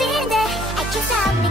I can't stop